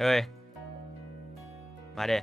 เอ้ย มาเด้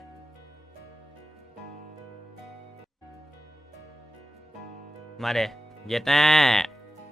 มาเด้เย็ดแน่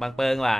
บังเปิงว่ะ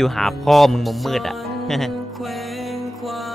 อยู่หาพ่อมึงมุมมืดอะ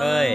เฮ้ย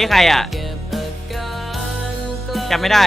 นนี้ใครอะจำไม่ได้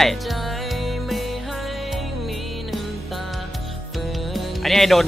อันนี้ไอ้ดน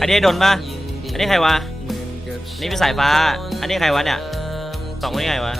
อันนี้ไอ้ดนปะอันนี้ใครวะอนกันนี้เป็นสายฟ้า อันนี้ใครวะเนี่ยสองคนนี้ใครวะ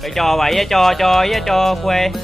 ไปจอไว้เหี้ยจอจอเยจอควยอั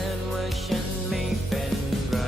นไม่เป็นไร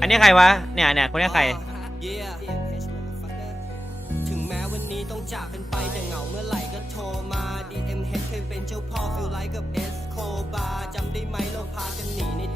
อันนี้ใครวะ เนี่ยเนี่ยคนนี้ใครถึงแม้วันนี้ต้องจากกัน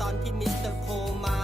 อนที่มิสเตอร์โคมา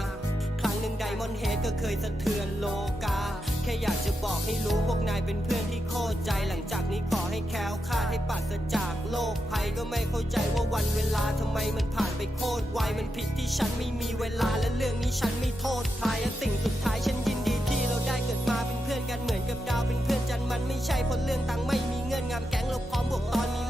ครั้งหนึ่งไดมอนเฮดก็เคยสะเทือนโลกา แค่อยากจะบอกให้รู้พวกนายเป็นเพื่อนที่โคตรใจ หลังจากนี้ขอให้แคล้วคลาดให้ปราศจากโรคภัยก็ไม่เข้าใจว่าวันเวลาทำไมมันผ่านไปโคตรไว มันผิดที่ฉันไม่มีเวลาและเรื่องนี้ฉันไม่โทษใครและสิ่งสุดท้ายฉันยินดีที่เราได้เกิดมาเป็นเพื่อนกันเหมือนกับดาวเป็นเพื่อนจันมันไม่ใช่เพราะเรื่องตังค์ไม่มีเงื่อนงำแก๊งเราพร้อมบวกตอนมี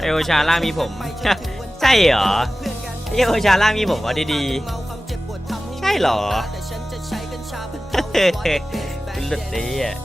ไอ้โอชาล่ามีผม ใช่เหรอไอ้เหี้ยโอชาล่ามีผมว่าดีๆ ใช่เหรอแต่ฉันจะใช้กัญชาบรรเฮ้เทาเป็นเลือดดีอะ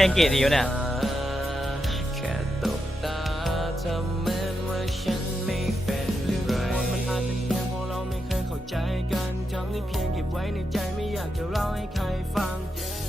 แข่งกี่นิ้วเนี่ยมาแค่ตบตาทำเหมือนว่าฉันไม่เป็นไรมันอาจเป็นเพียงเพราะเราไม่เคยเข้าใจกันจำได้เพียงเก็บไว้ในใจไม่อยากจะเล่าให้ใครฟัง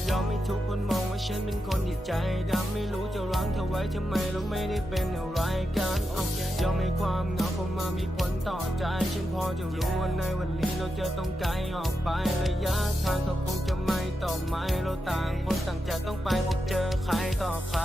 ยอมให้ทุกคนมองว่า ฉันเป็นคนที่ใจดำไม่รู้จะรั้งเธอไว้ทำไมเราไม่ได้เป็นอะไรกันเอ้ายอมให้ความเหงาเข้ามามีผลต่อใจ ฉันพอจะรู้ว่าในวันนี้เราจะต้องไกลออกไประยะทางก็คงจะไม่ต่อไม้เราต่างคนต่างจะต้องไปพบเจอใครต่อใคร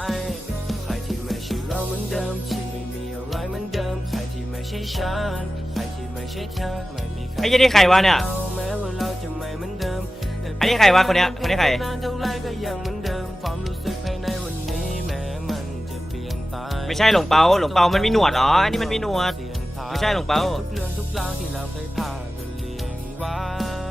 ใครที่ไม่ใช่เราเหมือนเดิมที่ไม่มีอะไรเหมือนเดิม ใครที่ไม่ใช่ฉันใครที่ไม่ใช่เธอไม่มีใครไอ้เหี้ยนี่ใครวะเนี่ยราแม้ว่าเราจะไม่เหมือนเดิมแต่อันนี้ใครวะคนเนี้ยคนนี้ใคร นานเท่าไรก็ยังเหมือนเดิม ความรู้สึกภายในวันนี้แม้มันจะเปลี่ยนไปไม่ใช่หลงเปาหลงเปามันมีหนวดเหรออันนี้มันมีหนวดสี่ยงทงไม่ใช่หลงเปา ทุกเรื่องทุกราวที่เราเคยพากันเลี้ยงไว้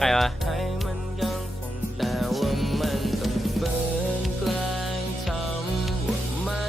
ใครวะให้มันยังคงแต่ว่ามันต้องฝืนแกล้งทำว่าไม่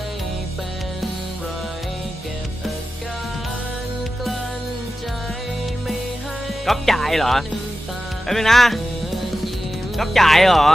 เป็นไรเก็บอาการกลั้นใจไม่ให้ก๊อปจ่ายเหรอน้ำตาแป๊บนึงนะเตือนยิ้มก๊อปจ่ายเหรอ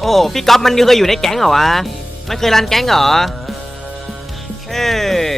โอ้พี่ก๊อฟมันเคยอยู่ในแก๊งเหรอวะมันเคยรันแก๊งเหรอเอ้ย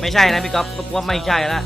ไม่ใช่นะพี่ก๊อฟว่าไม่ใช่ละ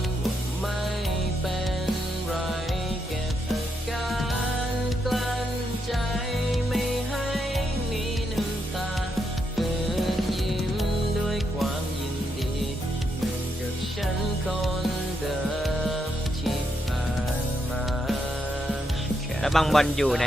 บางบอลอยู่ใน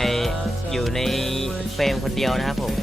อยู่ในเฟรมคนเดียวนะครับผม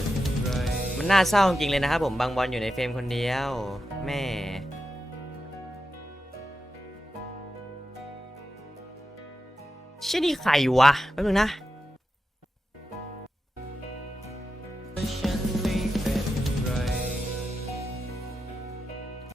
มันน่าเศร้าจริงเลยนะครับผมบางบอลอยู่ในเฟรมคนเดียวแม่เช่นี่ใครวะแป๊บนึงนะ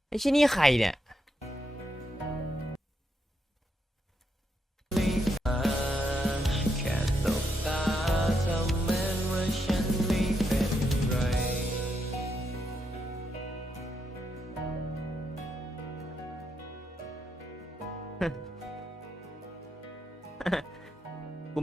ไอ้เช่นี่ใครเนี่ย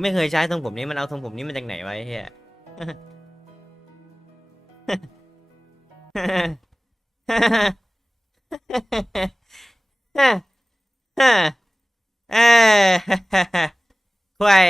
ไม่เคยใช้ทรงผมนี้มันเอาทรงผมนี้มาจากไหนไว้เฮียเออควาย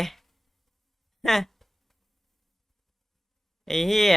ไอ้เหี้ย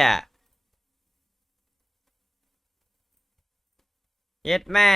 เย็ดแม่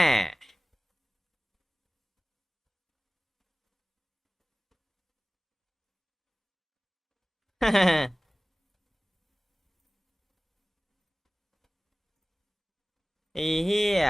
ไอ้เหี้ย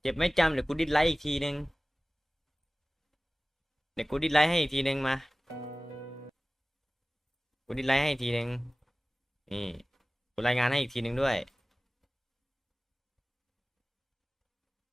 เจ็บไม่จำเดี๋ยวกูดิดไลค์อีกทีนึง เดี๋ยวกูดิดไลค์ให้อีกทีนึงมา กูดิดไลค์ให้อีกทีนึง นี่ กูรายงานให้อีกทีนึงด้วย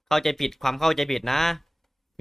เข้าใจผิดความเข้าใจผิดนะ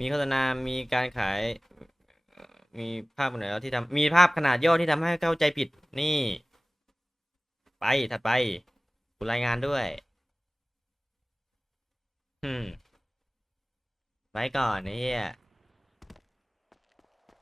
มีโฆษณา มีการขาย มีภาพไหนแล้วที่ทำมีภาพขนาดย่อที่ทำให้เข้าใจผิดนี่ ไปถัดไปกูรายงานด้วย อืมไว้ก่อนไอ้เหี้ย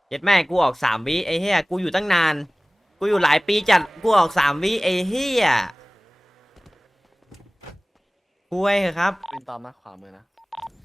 เย็ดแม่กูออกสามวิไอ้เหี้ยกูอยู่ตั้งนาน กูอยู่หลายปีจัดกูออกสามวิไอ้เหี้ยคุยเหรอครับ เป็นตามนะขวามือนะ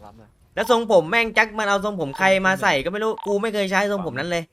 รับนะ แล้วทรงผมแม่งจักมันเอาทรงผมใครมาใส่ก็ไม่รู้กูไม่เคยใช้ทรงผมนั้นเลย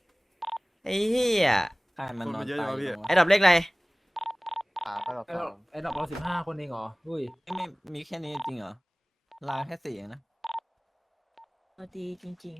ไอ้เหี้ยใช่มันนอนตายอยู่ไอ้ดอกเล็กอะไรอ่าก็เราไอ้ดอกไอ้ดอกเราสิบห้าคนเองเหรออุ้ยไม่ไม่มีแค่นี้จริงเหรอลาแค่สี่เองนะเอาดีจริง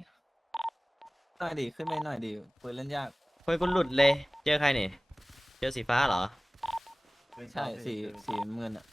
หน่อยดิขึ้นไปหน่อยดิปืนเล่นยากเฮ้ยกูหลุดเลย เจอใครนี่เจอสีฟ้าเหรอ ใช่สีสีน้ำเงินอะ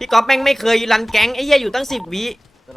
พี่ก๊อฟแม่งไม่เคยรันแก๊งไอ้เหี้ยอยู่ตั้งสิบวิ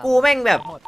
กูแม่งแบบหมด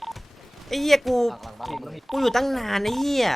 ไอ้เหี้ยกูหลังหลังบ้านอีกหมดเลยกูอยู่ตั้งนานไอ้เหี้ย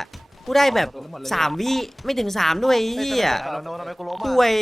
กูได้แบบสามวิไม่ถึงสามด้วยไอ้เหี้ยเราโน้นทำไมกูล้มกูอะเวย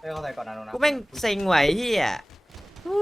เอ้ยเขาใส่ก่อนนะโน้นนะกูแม่งเซ็งไหวไอ้เหี้ยฮู้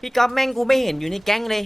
พี่ก๊อฟแม่งกูไม่เห็นอยู่ในแก๊งเลย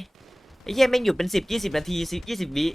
ไอ้เหี้ยแม่งอยู่เป็นสิบยี่สิบนาทีสิบยี่สิบวิ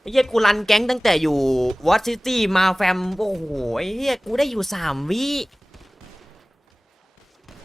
ไอ้ เหี้ยกูรันแก๊งตั้งแต่อยู่วอตซิตี้มาแฟมโอ้โหไอ้เหี้ยกูได้อยู่สามวิ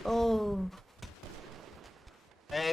โอ้เอ้ย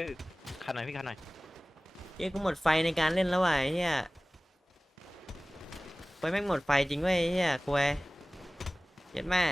ขันหน่อยพี่ขันหน่อยเหี้ยกูหมดไฟในการเล่นแล้วว่ะไอ้เหี้ยไปแม่งหมดไฟจริงเว้ยไอ้เหี้ยกูเอ้ยเหี้ย็ดแม่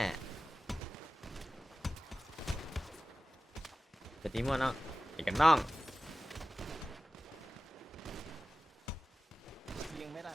จะตีมั่วน้องเอกกันน้องยิงไม่ได้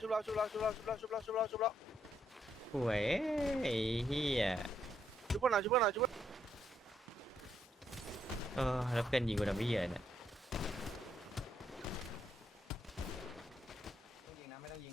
ชุบ เราชุบเราชุบเราชุบเราชุบเราชุบเราชุบเราชุบเราหวยไอ้เหี้ยชุบเพื่อนหน่อยชุบเพื่อนหน่อยชุบเพื่อนเออแล้วเพื่อนยิงกูทำพี่เหี้ยเนี่ยยิงนะไม่ต้องยิง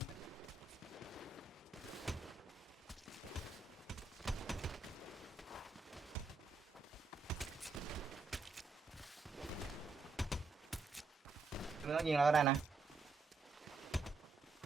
ไม่ต้องยิงแล้วก็ได้นะ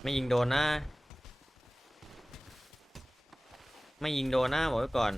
ไม่ยิงโดนนะ ไม่ยิงโดนนะบอกไว้ก่อน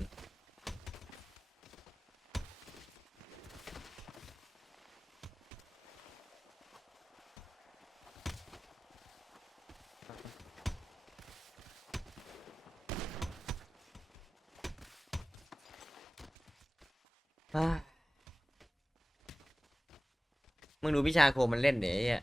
มึงดูพิชาโคมันเล่นเดี๋ยวไอ้เหี้ย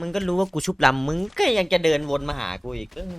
มึงก็รู้ว่ากูชุบลำมึงก็ยังจะเดินวนมาหากูอีกเออ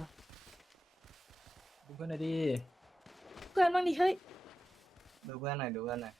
พื่อนหน่อยดิๆเพื่อนบ้างดิเฮ้ยดูเพื่อนหน่อยดูเพื่อนหน่อย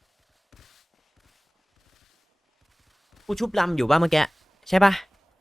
กูชุบลำอยู่ป่ะเมื่อกี้ใช่ป่ะ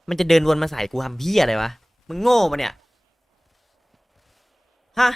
มันจะเดินวนมาใส่กูทำพี่อะไรวะ มึงโง่ปะเนี่ย ฮะ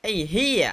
ไอ้เฮีย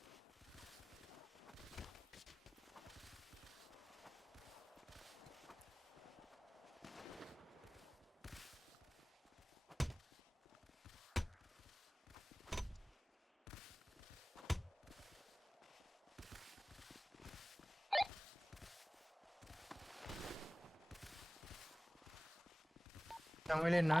ยังไม่เล่นนะ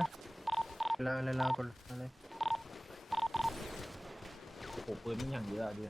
เวลาเวลาก่อนอะไรโอ้โหปืนมันอย่างเยอะอะดิ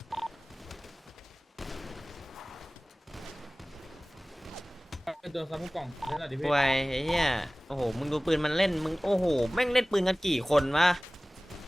โดนซ้ำผู้กล่องเล่นอะไรดิคพี่วยไอ้เฮียโอ้โห มึงดูปืนมันเล่น มึง โอ้โห แม่งเล่นปืนกันกี่คนวะ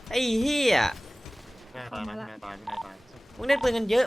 ไอ้เฮียมาละมึงเล่นปืนกันเยอะ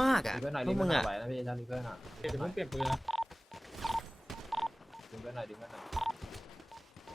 มากๆอะรีเพื่อนหน่อยพรีวกเพื่มึอนงหน่อยอะไหวนะพี่ถ้ารีเพื่อนอะเดี๋ยวเพิ่งเปลี่ยนปืนนะรีเพื่อนหน่อยรีเพื่อนหน่อย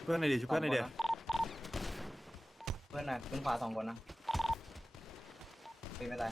เพื่อนในดิช่วยเพื่อนในดิเพื่อนหน่อยเพื่อนขวาสองคนนะเป็นไม่ได้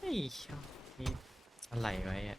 ไอ้เหี้ยนี่อะไรไว้อะ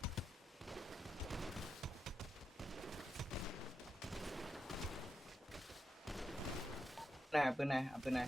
ไหนปืนไหนเอาปืนไหน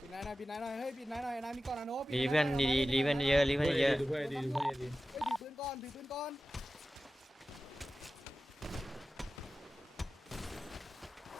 ปิดนายหน่อยปิดนายหน่อยเฮ้ยปิดนายหน่อยนายมีก่อนนะโน้รีเพื่อนดีๆรีเพื่อนเยอะรีเพื่อนเยอะ ดูเพื่อนดีดูเพื่อนดีเฮ้ยถือปืนก่อนถือปืนก่อน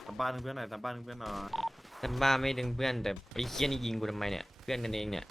ทำ บ้านเพื่อนหน่อยทำบ้านเพื่อนหน่อยแต่บ้าไม่ดึงเพื่อนแต่ไอ้เคี้ยนี่ยิงกูทำไมเนี่ยเพื่อนกันเองเนี่ย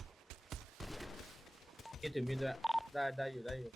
คิดถึงมินด้วยได้ได้อยู่ได้อยู่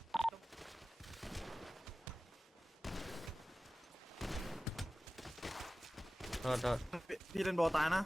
โทษโทษพี่พี่เล่นโบตายนะ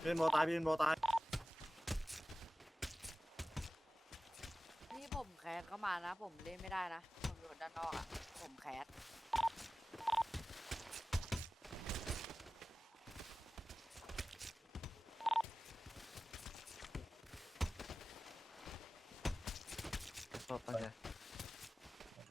พี่เล่นโบตายพี่เล่นโบตายนี่ผมแคสเข้ามานะ ผมเล่นไม่ได้นะ ผมอยู่ด้านนอกอะ ผมแคส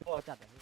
โอ้จัดอย่างนี้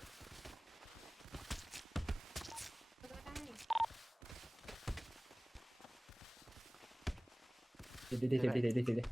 ดิดิดิดิดิดิดิดิ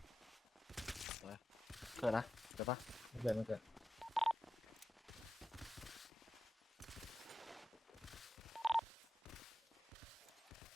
เกิดนะเกิดปะไม่เกิดไม่เกิด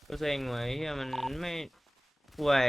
กูเซ็งไว้เฮียมันไม่ป่วย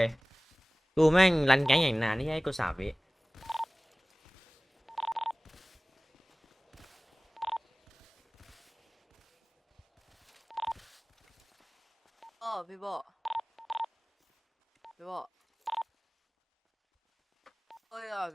กูแม่งรันแก๊งอย่างนานนี่ให้กูสามวิ โอ้พี่โบพี่โบ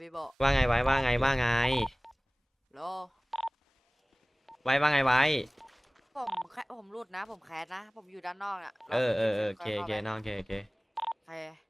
โอ้ยอะพี่โบว่าไงไว้ว่าไงว่าไงโลไว้ว่าไงไว้ ผมแคผมรูดนะ ผมแคสนะ ผมอยู่ด้านนอกอะเออเออเออโอเคค่ยโอเคข้าไปน้องโอเคโอเคโอเ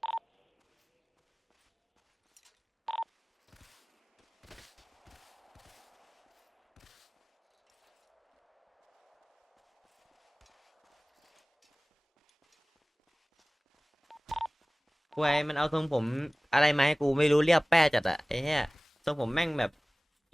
คป่วยมันเอาทรงผมอะไรมาให้กูไม่รู้เรียบแป้จัดอะไอ้เหี้ยทรงผมแม่งแบบ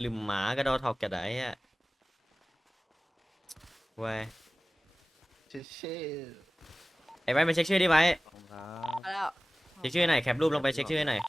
ลืมหมากระดอทอกจัดอะไอ้เหี้ยป่วยเชื่อชื่อไอ้ไว้มาเช็คชื่อดิไว้มาแล้วเช็คชื่อหน่อยแคปรูปลงไปเช็คชื่อหน่อย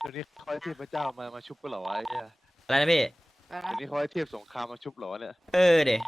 เดี๋ยวนี้เขาให้เทพเจ้ามามาชุบกันเหรอวะไอ้เนี่ยอะไรนะพี่ไปนะ เดี๋ยวนี้เขาให้เทพสงครามมาชุบเหรอวะเนี่ยเออเดะ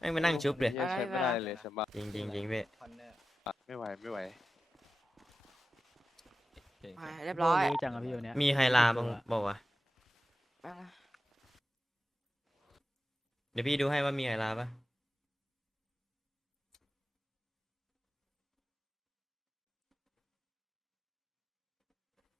แม่งมานั่งชุบเลยเหี้ยใช้ไม่ได้เลยสมบัติจริงจริงจริงพี่คอนเนอร์ไม่ไหวไม่ไหว มาเรียบร้อยจังอะพี่วันนี้มีไฮลาบ้างบอกว่าวะไปนะเดี๋ยวพี่ดูให้ว่ามีไฮลาปะ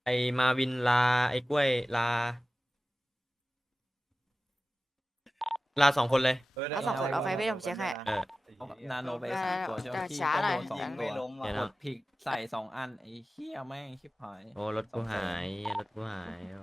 ไอมาวินลา ไอกล้วยลา ลาสองคนเลย เอาสองคนเอาใครไม่ผมเช็คให้ เออ นาโนไปได้สามตัวใช่ไหมได้พี่ช้าก็หน่โดอยนสองยังตัไม่วล้มเดี๋ยวกนะดพลิกใส่สองอันไอ้เหี้ยแม่งชิบหาย โอ้รถกูสองคนหายรถกูหายโอ้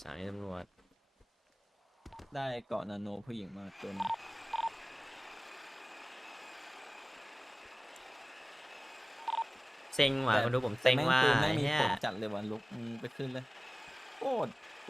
สถานีตำรวจได้เกาะนาโนผู้หญิงมาตัวหนึงเซ็งว่ะคนดูผมเซ็งว่าแต่ไอ้แม่งปืนแม่งมีเหี้ยผลจัดเลยวันลุกมึงไปขึ้นเลย โคต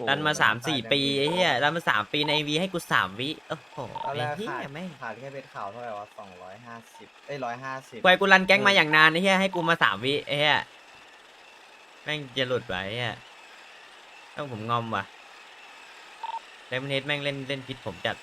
รันมาสามสี่ปีไอ้เหี้ยดันมาสามปีในวีให้กูสามวิโอ้โหไอ้แรกเหี้ยแม่งขาดแค่เป็นข่าวเท่าไหร่วะสองร้อยห้าสิบเอ้ยร้อยห้าสิบ กูไอ้กูรันแก๊งมาอย่างนานไอ้เหี้ยให้กูมาสามวิไอ้เหี้ยแม่งจะหลุดไปไอ้เหี้ยต้องผมงอมว่ะเลมเนเแม่งเล่นเล่นพิษผมจัด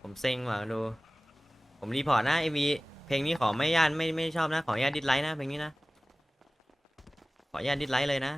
ผมเซ็งว่ะดู ผมรีพอร์ตนะเอวีเพลงนี้ขอไม่ญาตไม่ไม่ชอบนะ ขออนุญาตดิสไลค์นะเพลงนี้นะ ขออนุญาตดิสไลค์เลยนะ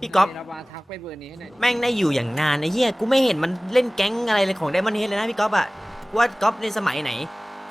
พี่ก๊อฟระบาทักไปเบอร์นี้ให้หน่อยแม่งได้อยู่อย่างนานไอ้เหี้ยกูไม่เห็นมันเล่นแก๊งอะไรเลยของไดมอนเฮดเลยนะพี่ก๊อฟอะกูว่าก๊อฟในสมัยไหน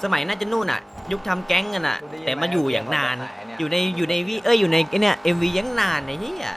สมัยน่าจะนู่นอะยุคทำแก๊งกันอะแต่มาอยู่อย่างนาน อยู่ในอยู่ในวิเอ้ยอยู่ในไอ้เนี่ยเอ็มวียังนานไอ้เหี้ย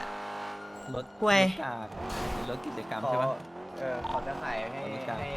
รถเว้ยรถกากรถกิจกรรมใช่ปะ เออเขาจะขายให้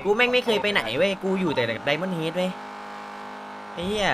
กูแม่งไม่เคยไปไหนเว้ย กูอยู่แต่ไดมอนด์เฮดเว้ยไอ้เหี้ย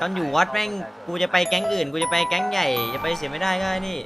ตอนอยู่วัดแม่ง กูจะไปแก๊งอื่น กูจะไปแก๊งใหญ่ จะไปเสียไม่ได้ก็ไอ้นี่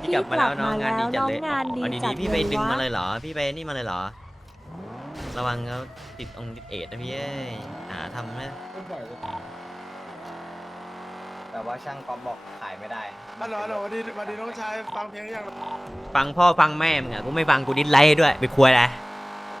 พี่กลับมาแล้วน้องงานดีจัดเลยน้องงานดีอ๋อจัดีดๆพี่ไปเลยดึงวะมาเลยเหรอ พี่ไปนี่มาเลยเหรอ ระวังเขาติดองค์ติดเอดนะพี่เอ้ยหาทำนะ แต่ว่าช่างก๊อฟบอกขายไม่ได้ฮัลโหลฮัลโหลสวัสดีสวัสดีน้องชายฟังเพลงยังฟังพ่อฟังแม่มึงอะกูไม่ฟังกูดิสไลค์ด้วยไปคุยอะไร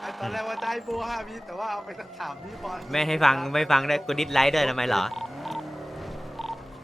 ไอ้ตอนแรกว่าจะให้โบห้าวิแต่ว่าเอาไปสักถามพี่บอลไม่ให้ฟังไม่ฟังด้วยกูดิสไลค์ด้วยทำไมเหรอ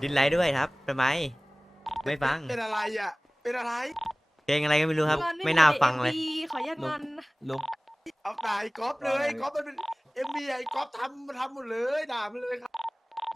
ดิสไลค์ด้วยครับทำไม ไม่ฟังเป็นอะไรอะเป็นอะไรเพลงอะไรก็ไม่รู้ครับงอนไม่น่าฟังเลยใน MV ขออนุญาตงอนลุกเอาด่าไอ้ก๊อฟเลยก๊อฟมันเป็นเอ็มบีไอ้ก๊อฟทำมันทำหมดเลยด่ามันเลยครับ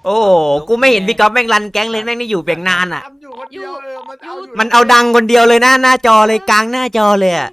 โอ้โหกูไม่เห็นพี่ก๊อฟแม่งรันแก๊งเลยแม่งนี่อยู่เพียงนานอะ ทำอยู่คนเดียวเออมันเอาอยู่มันเอาดังคนเดียวเลยหน้าหน้าจอเลยกลางหน้าจอเลยอะ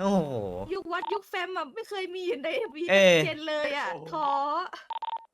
โอ้โห ยุควัดยุคแฟมอะไม่เคยมีอยู่ในวีเออ เจนเลยอะท้อ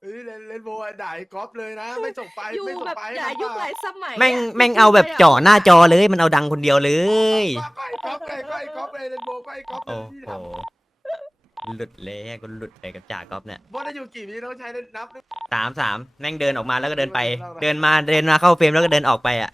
เฮ้ยเล่นเล่นโบไอ้ด่าไอ้ก๊อฟเลยนะ ไม่ส่งไปอยู่ไม่ส่งแบบไปอย่ายุคหลายสมัยแม่งอะแม่งเอาแบบจ่อหน้าจอเลยมันเอาดังคนเดียวเลยก็ไอ้ก๊อฟไอ้ก็ไอ้ก๊อฟเลยเล่นโบก็ไอ้ก๊อฟโอ้ที่โหทำ หลุดเลยกูหลุดไปกับจ่าก๊อฟเนี่ยโบได้อยู่กี่วิน้องชายได้นับด้วยสามสามแม่งเดินออกมาแล้วก็เดินไปเล่าๆเดินมาเดินมาเข้าเฟรมแล้วก็เดินออกไปอะ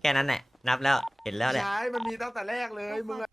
แค่นั้นแหละนับแล้วเห็นแล้วแหละ ใช่มันมีตั้งแต่แรกเลยมึงอะ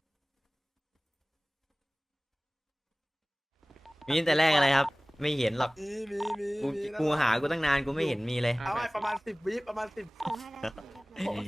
มีตั้งแต่แรกอะไรครับ ไม่เห็นหรอกมีมีมีกูมีกูหากูตั้งนานกูไม่เห็นมีเลยเอาไว้ประมาณสิบวิประมาณสิบ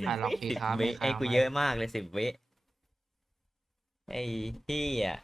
อะลองทีสิบครับวิไอ้กูเยอะมากเลยสิบวิไอ้ที่อะ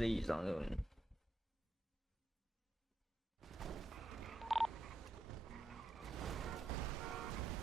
สี่สองศูนย์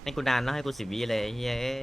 ให้กูนานเนอะให้กูสิบวิเลยเฮ้ย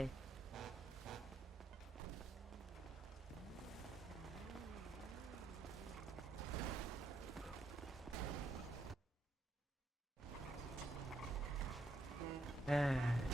อ้ย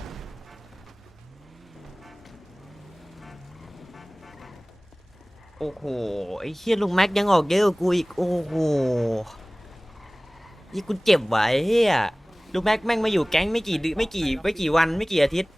โอ้โห ไอ้เชี่ยลุงแม็กยังออกเยอะกว่ากูอีก โอ้โหยี่กูเจ็บไหวะไอ้เฮียลุงแม็กแม่งมาอยู่แก๊งไม่กี่เดือนไม่กี่ไม่กี่วันไม่กี่อาทิตย์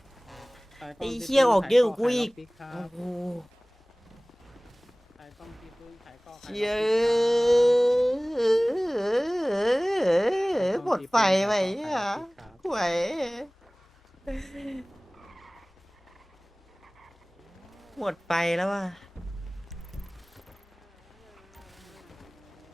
ไอ้เชี่ยออกเยอะกว่ากูอีก โอ้โหเชี่ยหมดไฟไปอะหวยหมดไฟแล้วว่ะ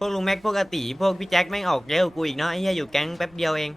พวกลุงแม็กพวกอาติพวกพี่แจ็คแม่งออกเยอะกว่ากูอีกเนาะไอ้เหี้ยอยู่แก๊งแป๊บเดียวเอง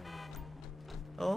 โอ้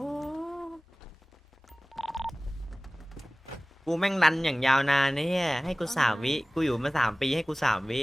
กูแม่งรันอย่างยาวนานนะเนี่ยให้กูสามวิกูอยู่มาสามปีให้กูสามวิ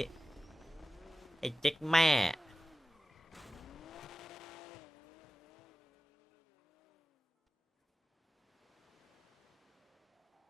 ไอ้เจ๊กแม่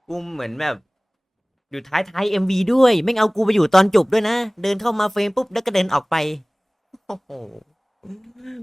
กูเหมือนแบบ อยู่ท้ายท้ายเอ็มวีด้วยแม่งเอากูไปอยู่ตอนจบด้วยนะ เดินเข้ามาเฟรมปุ๊บแล้วก็เดินออกไปโอ้โห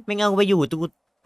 แม่งเอากูไปอยู่ตู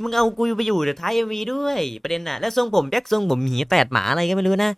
มึงเอากูไปอยู่เดี๋ยวท้ายเอ็มวีด้วยประเด็นน่ะ แล้วทรงผมแจ็คทรงผมหีแตดหมาอะไรก็ไม่รู้นะ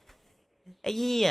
ไอ้เหี้ย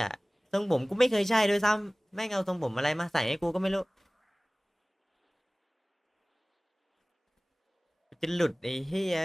ทรงผมกูไม่เคยใช่ด้วยซ้ำแม่งเอาทรงผมอะไรมาใส่ให้กูก็ไม่รู้จะหลุดไอ้เหี้ย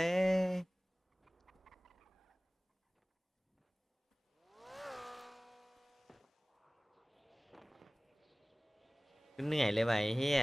เหนื่อยเลยว่ะไอ้เหี้ย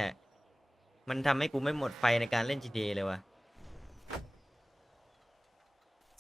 มันทำให้กูไม่หมดไฟในการเล่น GTA เลยว่ะ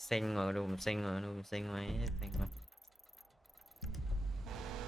เซ็งว่ะดูผมเซ็งว่ะดูผมเซ็งไว้เซ็งว่ะ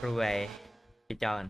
รวยพี่จอน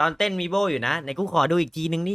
ตอนเต้นมีโบอยู่นะไหนกูขอดูอีกทีนึงดิ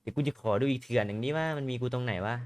เดี๋ยวกูจะขอดูอีกเถื่อนหนึ่งดิว่ามันมีกูตรงไหนวะ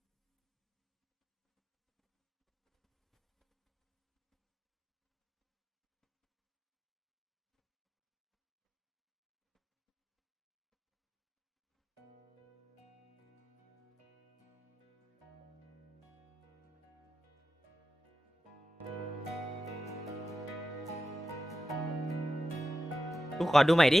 กูขอดูใหม่ดิ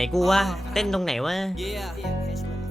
นกูวะเต้นตรงไหนวะ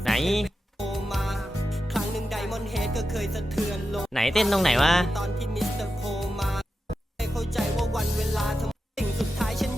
ไหน ไหนเต้นตรงไหนวะโคมาไม่เข้าใจว่าวันเวลาทำไมสิ่งสุดท้ายฉัน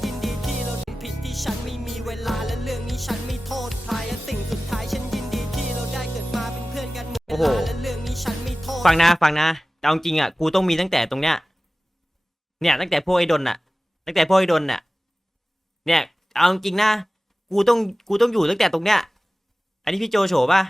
ไม่มีเวลาและเรื่องนี้ฉันไม่โทษใครและสิ่งสุดท้ายฉันยินดีที่เราได้เกิดมาเป็นเพื่อนกันเหมือนโอ้โหและเรื่องนี้ฉันไม่โทษฟังนะฟังนะแต่จริงอะกูต้องมีตั้งแต่ตรงเนี้ยเนี่ยตั้งแต่พวกไอ้ดนอะ ตั้งแต่พวกไอ้ดนอะ เนี่ยเอาจริงนะ กูต้องกูต้องอยู่ตั้งแต่ตรงเนี้ย อันนี้พี่โจโฉป่ะ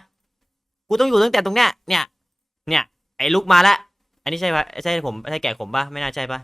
กูต้องอยู่ตั้งแต่ตรงเนี้ย เนี่ย เนี่ย ไอ้ลุกมาละ อันนี้ใช่ปะใช่ผมใช่แก่ผมป่ะ ไม่น่าใช่ป่ะ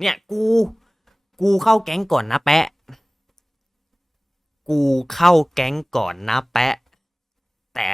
เนี่ยกู กูเข้าแก๊งก่อนนะแปะ กูเข้าแก๊งก่อนนะแปะ แต่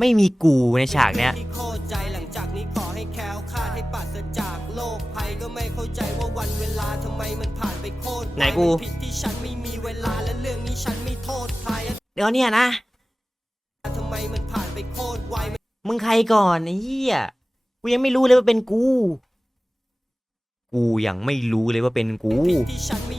ไม่มีกูในฉากเนี้ยที่เข้าใจหลังจากนี้ขอให้แคล้วคลาดให้ปราศจากโรคภัยก็ไม่เข้าใจว่าวันเวลาทำไมมันผ่านไปโคตรวไหนกูมัผิดที่ฉันไม่มีเวลาและเรื่องนี้ฉันไม่โทษใครเดี๋ยวเนี่ยนะทำไมมันผ่านไปโคตรไวมึงใครก่อนไอ้เหี้ยกูยังไม่รู้เลยว่าเป็นกู กูยังไม่รู้เลยว่าเป็นกูผิดที่ฉันไ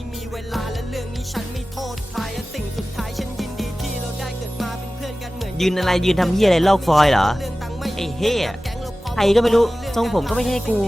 ยืนอะไรยืนทำเหี้ยอะไรลอกฟอยเหรอเรื่องตังค์ไม่ไอ้เหี้ยใครก็ไม่รู้ทรงผมก็ไม่ใช่กู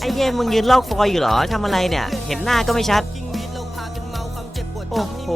ไอ้เหี้ยมึงยืนลอกฟอยอยู่เหรอทำอะไรเนี่ย เห็นหน้าก็ไม่ชัด โอ้โห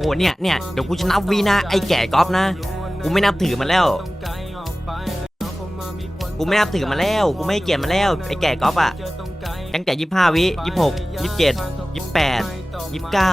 อ้โหเนี่ยเนี่ยเดี๋ยวกูจะนับวีนะไอ้แก่ก๊อฟนะ กูไม่นับถือมันแล้ว กูไม่นับถือมันแล้ว กูไม่ให้เกียรติมันแล้ว ไอ้แก่ก๊อฟอะตั้งแต่ยี่ห้าวิยี่หกยี่เจ็ดยี่แปดยี่เก้า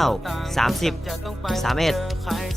สามสิบสามเอ็ด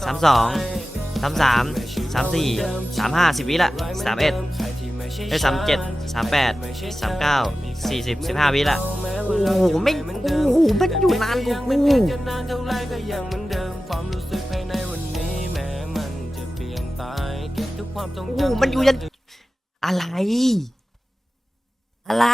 สามสองสามสามสามสี่สามห้าสิบวิละสามเอ็ดได้สามเจ็ดสามแปดสามเก้าสี่สิบสิบห้าวิละโอ้โหไม่โอ้โหมันอยู่นานกว่ากู จะนานเท่าไรก็ยังเหมือนเดิมความรู้สึกภายในวันนี้แม้มันจะเปลี่ยนตายเก็บทุกความทรงโอ้จำโหมันอยู่ยัน อะไร อะไร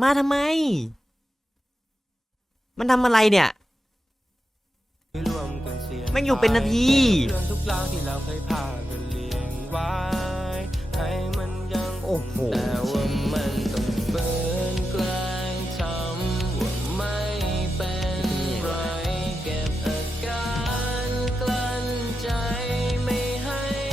มาทำไม มันทำอะไรเนี่ยร่วมกันเสียงแม่งอยู่เป็นนาที เรื่องทุกราวที่เราเคยพากันเลี้ยงไว้ให้มันยัง โอ้โห แต่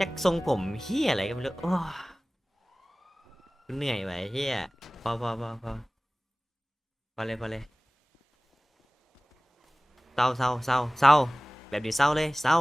แจ็คทรงผมเฮียอะไรก็ไม่รู้โอ้กูเหนื่อยไว้เฮียพอพอพอพอพอเลยพอเลยเศร้าเศร้าเศร้าเศร้าแบบนี้เศร้าเลยเศร้า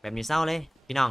แบบนี้เศร้าเลยพี่น้อง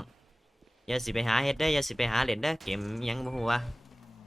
อย่าสิไปหาเฮ็ดได้อย่าสิไปหาเล่นได้เกมยังบ่ฮู้ว่า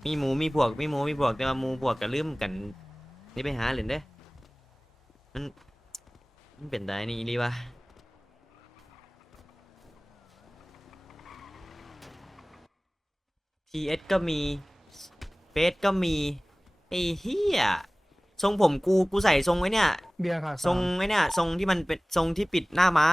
มีหมูมีพวกมีหมูมีพวกแต่ว่าหมูพวกก็ลืมกัน นี่ไปหาเล่นเด้มันมันเป็นได้นี่อีห ลีวะ TS ก็มีเฟสก็มีไอ้เฮียทรงผมกูกูใส่ทรงไว้เนี่ย เบียร์ค่ะทรงไว้เนี่ย ทรงที่มันเป็นทรงที่ปิดหน้ามา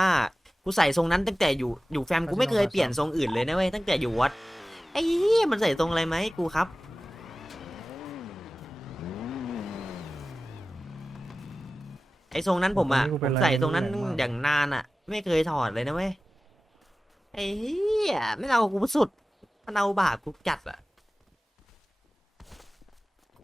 กูใส่ทรงนั้นตั้งแต่อยู่อยู่แฟมกูไม่เคยเปลี่ยนทรงอื่นเลยนะเว้ยตั้งแต่อยู่วัดไอ้เฮียมันใส่ทรงอะไรไหมาให้กูครับ ไอ้ทรงนั้นผมอะผมใส่ทรงนั้นอย่างนานอะ ไม่เคยถอดเลยนะเว้ยไอ้เฮียไม่เอากูสุด มันเอาบาปกูจัดอะ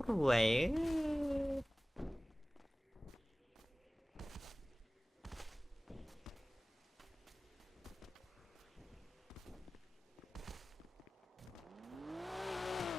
รวย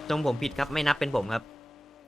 ทรงผมผิดครับไม่นับเป็นผมครับ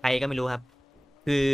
ใครก็ไม่รู้ครับ คือ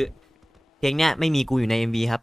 เพลงเนี้ยไม่มีกูอยู่ใน MV ครับ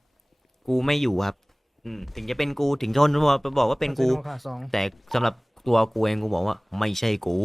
กูไม่อยู่ครับ อืมถึงจะเป็นกูถึงคนมาบอกว่าเป็นกูอาซโขาดสองแต่สำหรับ ตัวกูเองกูบอกว่า ไม่ใช่กู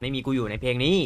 ไม่มีกูอยู่ในเพลงนี้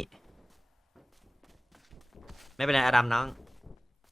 ไม่เป็นไรอดัมน้อง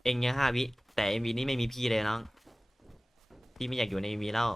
เองเนี่ยห้าวิ แต่เอ็มวีนี้ไม่มีพี่เลยน้อง พี่ไม่อยากอยู่ในเอ็มวีแล้ว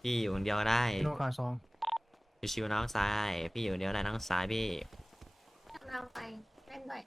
พี่อยู่คนเดียวก็ได้โนขาดสองชิวๆน้องชาย พี่อยู่คนเดียวได้น้องชายพี่เราไปเล่นด้วย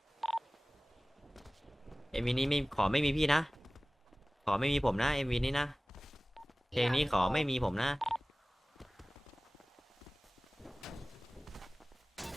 เอ็มวีนี้ไม่ขอไม่มีพี่นะ ขอไม่มีผมนะเอ็มวีนี้นะ เพลงนี้ขอไม่มีผมนะ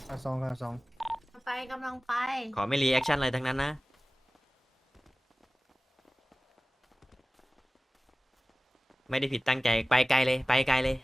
ขาดสองขาดสองไปกำลังไป ขอไม่รีแอคชั่นอะไรทั้งนั้นนะ ไม่ได้ผิดตั้งใจไปไกลเลย ไปไกลเลย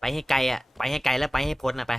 ไปให้ไกลอะ ไปให้ไกลแล้วไปให้พ้นอะไป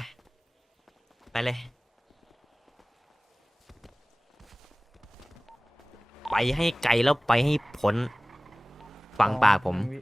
ไปเลย ไปให้ไกลแล้วไปให้พ้นฟังปากผมหนึ่งวิ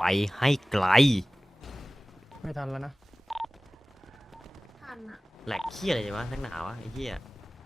ไปให้ไกล ไม่ทันแล้วนะทันอะ แหลกเขี้ยอะไรวะนักหนาวะไอ้เหี้ย